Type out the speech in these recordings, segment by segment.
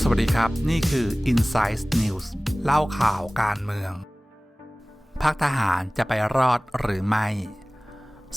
สวัสดีครับ นี่คือ Insight News เล่าข่าวการเมืองภาคทหารจะไปรอดหรือไม่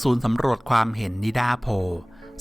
ศูนย์สำรวจความเห็นนิดาโพ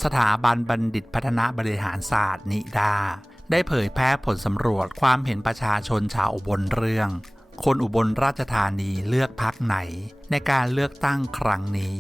สถาบันบัณฑิตพัฒนาบริหารศาสตร์นิดา ได้เผยแพร่ผลสำรวจความเห็นประชาชนชาวอุบลเรื่องคนอุบลราชธานีเลือกพักไหน ในการเลือกตั้งครั้งนี้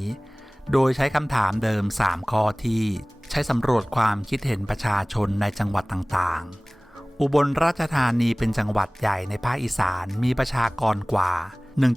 โดยใช้คำถามเดิม 3 ข้อที่ใช้สำรวจความคิดเห็นประชาชนในจังหวัดต่างๆ อุบลราชธานีเป็นจังหวัดใหญ่ในภาคอีสานมีประชากรกว่า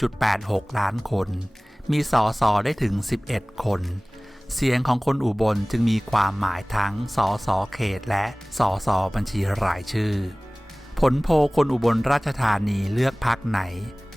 1.86 ล้านคน มีสอสอได้ถึง 11 คน เสียงของคนอุบลจึงมีความหมายทั้งสอสอเขตและสอสอบัญชีรายชื่อ ผลโพลคนอุบลราชธานีเลือกพักไหน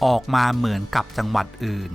ออกมาเหมือนกับจังหวัดอื่น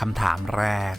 คำถามแรก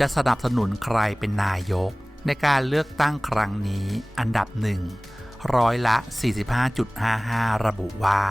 จะสนับสนุนใครเป็นนายก ในการเลือกตั้งครั้งนี้อันดับหนึ่งร้อยละ 45.55 ระบุว่า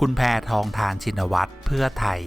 คุณแพทองทานชินวัตรเพื่อไทย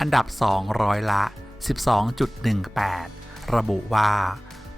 อันดับ2ร้อยละ 12.18 ระบุว่า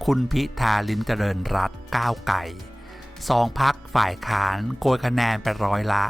คุณพิธาลิมเจริญรัตก้าวไก่สองพักฝ่ายค้านโกยคะแนนไปร้อยละ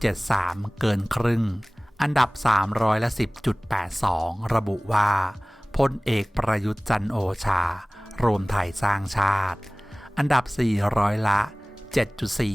57.73 เกินครึ่ง อันดับ3ร้อยละ10.82 ระบุว่า พลเอกประยุทธ์จันโอชา รวมไทยสร้างชาติ อันดับ4ร้อยละ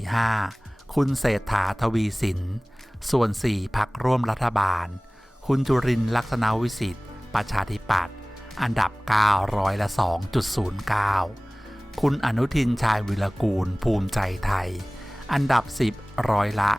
7.45 คุณเศรษฐาทวีสิน ส่วน 4 พักร่วมรัฐบาล คุณจุรินลักษณะวิสิทธิ์ประชาธิปัตย์อันดับ 9 ร้อยละ 2.09 คุณอนุทินชาญวิรกูลภูมิใจไทย อันดับ 10 ร้อยละ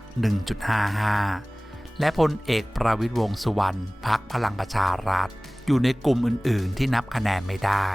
1.55 และพลเอกประวิตยวงษ์สุวรรณพักพลังประชารัฐ อยู่ในกลุ่มอื่น ๆ ที่นับคะแนนไม่ได้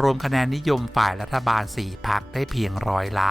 รวมคะแนนนิยมฝ่ายรัฐบาล 4พักได้เพียงร้อยละ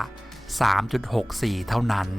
3.64 เท่านั้น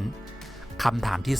คำถามที่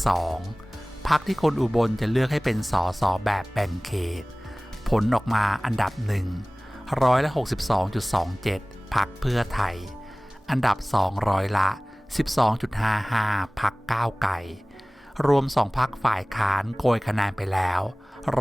2พักที่คนอุบลจะเลือกให้เป็นสอสอแบบแบ่งเขต ผลออกมาอันดับหนึ่งร้อยละ 62.27 พักเพื่อไทย อันดับ 2 ร้อยละ 12.55 พักก้าวไก่ รวม 2 พักฝ่ายค้านโกยคะแนนไปแล้ว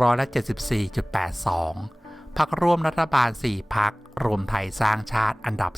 ร้อยละ 74.82 พักร่วมรัฐบาล 4 พัก รวมไทยสร้างชาติอันดับ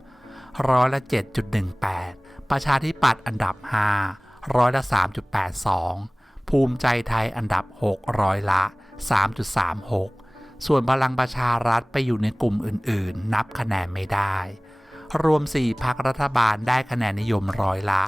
3 ร้อยละ 7.18 ประชาธิปัตย์อันดับ 5 ร้อยละ 3.82 ภูมิใจไทยอันดับ 6 ร้อยละ 3.36 ส่วนพลังประชารัฐไปอยู่ในกลุ่มอื่นๆ นับคะแนนไม่ได้ รวม 4 พักรัฐบาลได้คะแนนนิยมร้อยละ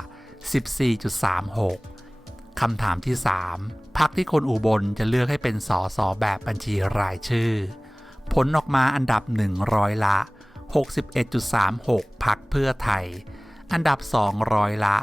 14.36 คำถามที่ 3พักที่คนอุบลจะเลือกให้เป็นสอสอแบบบัญชีรายชื่อ ผลออกมาอันดับ1ร้อยละ 61.36 พักเพื่อไทย อันดับ2ร้อยละ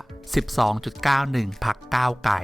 12.91 พักก้าวไก่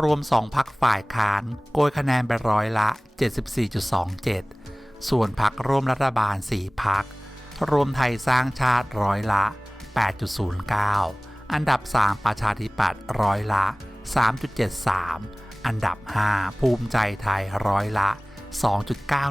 รวม 2 พักฝ่ายค้าน โกยคะแนนไปร้อยละ 74.27 ส่วนพักร่วมรัฐบาล 4 พัก รวมไทยสร้างชาติร้อยละ 8.09 อันดับ 3 ประชาธิปัตย์ร้อยละ 3.73 อันดับ 5 ภูมิใจไทยร้อยละ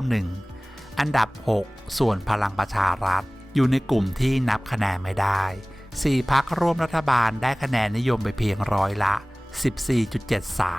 2.91 อันดับ 6 ส่วนพลังประชารัฐ อยู่ในกลุ่มที่นับคะแนนไม่ได้ 4พักร่วมรัฐบาลได้คะแนนนิยมไปเพียงร้อยละ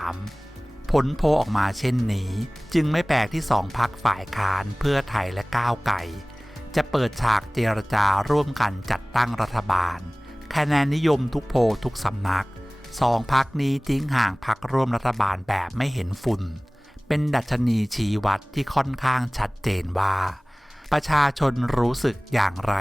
14.73 ผลโพออกมาเช่นนี้ จึงไม่แปลกที่สองพักฝ่ายค้านเพื่อไทยและก้าวไก่ จะเปิดฉากเจรจาร่วมกันจัดตั้งรัฐบาล คะแนนนิยมทุกโพทุกสำนัก สองพักนี้ทิ้งห่างพักร่วมรัฐบาลแบบไม่เห็นฝุ่น เป็นดัชนีชี้วัดที่ค่อนข้างชัดเจนว่า ประชาชนรู้สึกอย่างไร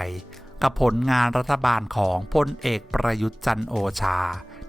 กับผลงานรัฐบาลของพลเอกประยุทธ์จันโอชา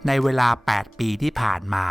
ในเวลา 8 ปีที่ผ่านมา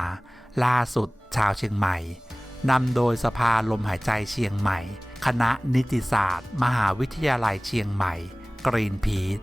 ล่าสุดชาวเชียงใหม่นำโดยสภาลมหายใจเชียงใหม่ คณะนิติศาสตร์ มหาวิทยาลัยเชียงใหม่ กรีนพีท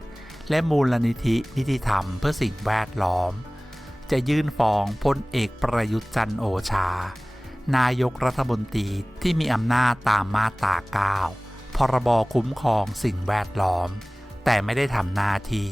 และมูลนิธินิติธรรมเพื่อสิ่งแวดล้อม จะยื่นฟ้องพลเอกประยุทธ์จันโอชา นายกรัฐมนตรีที่มีอำนาจตามมาตรา 9 พรบคุ้มครองสิ่งแวดล้อม แต่ไม่ได้ทำหน้าที่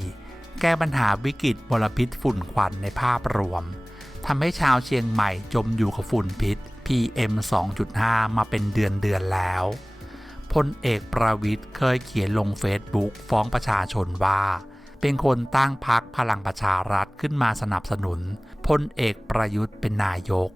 แก้ปัญหาวิกฤตมลพิษฝุ่นควันในภาพรวมทำให้ชาวเชียงใหม่จมอยู่กับฝุ่นพิษ PM 2.5 มาเป็นเดือนเดือนแล้วพลเอกประวิทย์เคยเขียนลงเฟซบุ๊กฟ้องประชาชนว่า เป็นคนตั้งพักพลังประชารัฐขึ้นมาสนับสนุนพลเอกประยุทธ์เป็นนายก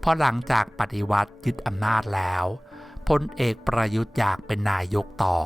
เพราะหลังจากปฏิวัติยึดอำนาจแล้วพลเอกประยุทธ์อยากเป็นนายกต่อ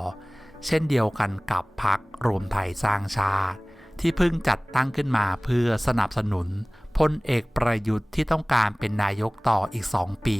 เช่นเดียวกันกับพักรวมไทยสร้างชาติ ที่เพิ่งจัดตั้งขึ้นมาเพื่อสนับสนุนพลเอกประยุทธ์ที่ต้องการเป็นนายกต่ออีกสองปี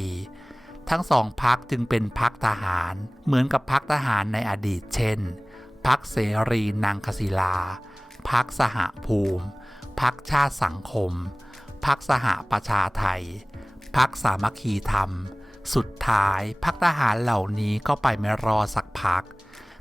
ทั้งสองพักจึงเป็นพักทหาร เหมือนกับพักทหารในอดีตเช่นพักเสรีนางคศิลา พักสหภูมิพักชาติสังคมพักสหประชาไทยพักสามัคคีธรรม สุดท้ายพักทหารเหล่านี้ก็ไปไม่รอสักพัก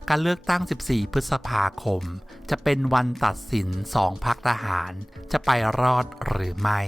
การเลือกตั้ง 14 พฤษภาคม จะเป็นวันตัดสินสองพักทหาร จะไปรอดหรือไม่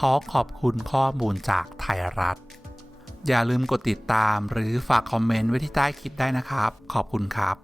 ขอขอบคุณข้อมูลจากไทยรัฐ อย่าลืมกดติดตามหรือฝากคอมเมนต์ไว้ที่ใต้คลิปได้นะครับ ขอบคุณครับ